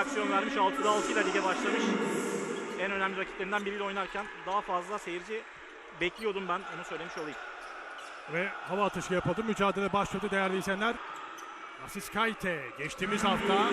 reaksiyon vermiş. 6'da 6 ile lige başlamış. En önemli rakiplerinden biriyle oynarken daha fazla seyirci bekliyordum ben. Onu söylemiş olayım. Ve hava atışı yapıldı. Mücadele başladı değerli izleyenler. Asis Kayte geçtiğimiz hafta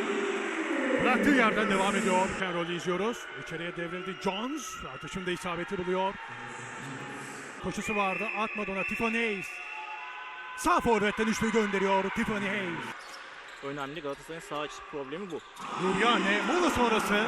bıraktığı yerden devam ediyor. Rolü izliyoruz. İçeriye devrildi Jones. Atışında isabeti buluyor. Koşusu vardı. Atmadı ona Tiffany Hayes. Sağ forvetten üçlü gönderiyor Tiffany Hayes. Önemli Galatasaray'ın sağ açısı problemi bu. Yuryane mola sonrası.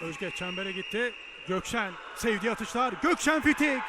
Özge çembere gitti. Gökşen sevdiği atışlar. Gökşen Fitik.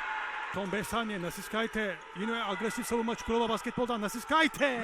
Son 5 saniye Nasis Kayte. Yine agresif savunma Çukurova basketboldan Nasis Kayte.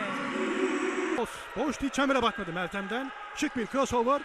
Boş, boş değil çembere bakmadı Meltem'den. Şık bir crossover.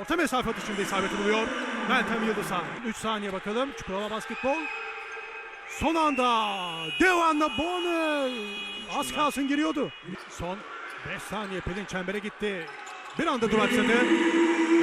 Orta mesafe atışında isabeti buluyor. Meltem Yıldız'a. 3 saniye bakalım. Çukurova basketbol. Son anda Devan'la Bonner. Az kalsın giriyordu. Son 5 saniye Pelin çembere gitti. Bir anda duraksadı.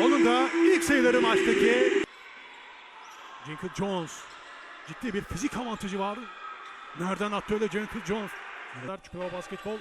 Onun da ilk sayıları maçtaki. Jinkle Jones. Ciddi bir fizik avantajı var. Nereden attı öyle Jinkle Jones? Çukurova basketbol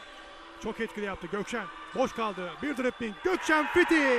çok etkili yaptı Gökşen. Boş kaldı. Bir dribbling. Gökşen Fiti.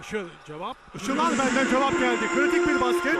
Işıl cevap. Işıl'dan benden cevap geldi. Kritik bir basket.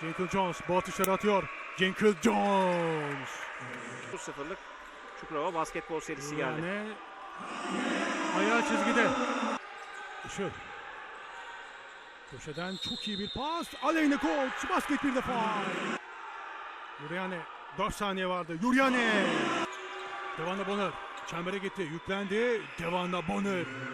Jinkle Jones bu atışları atıyor. Jinkle Jones. 0-0'lık Çukurova basketbol serisi geldi. Yani ayağı çizgide. Işıl. Köşeden çok iyi bir pas. Aleyna Koç. Basket bir defa. Yuryane. 4 saniye vardı. Yuryane. Devanda Bonner. Çembere gitti. Yüklendi. Devanda Bonner.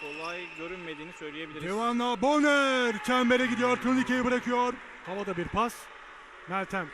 Kolay görünmediğini söyleyebiliriz. Devanda Bonner. Çembere gidiyor. Turnikeyi bırakıyor. Havada bir pas. Meltem.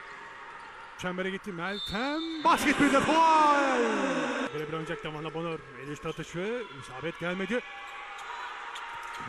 Çembere gitti. Meltem. Basket bir de faul. Birebir oynayacak Devanda Bonner. El üstü atışı. İsabet gelmedi.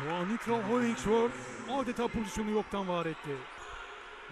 Juanita Hollingsworth adeta pozisyonu yoktan var etti.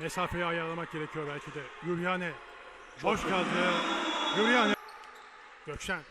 Mesafeyi ayarlamak gerekiyor belki de. Yuryane. Boş kaldı. Yuryane. Gökşen.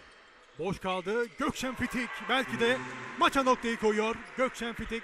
Boş kaldı. Gökşen Fitik. Belki de maça noktayı koyuyor. Gökşen Fitik.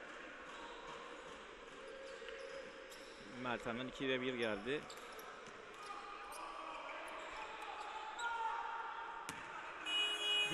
Meltem'den 2'ye 1 geldi.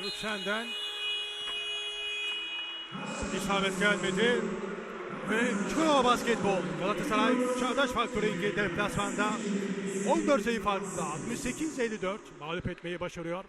Gökşen'den isabet gelmedi. Ve Çukurova Basketbol Galatasaray Çağdaş Faktörü 2 deplasmanda 14 sayı farkında 68-54 mağlup etmeyi başarıyor.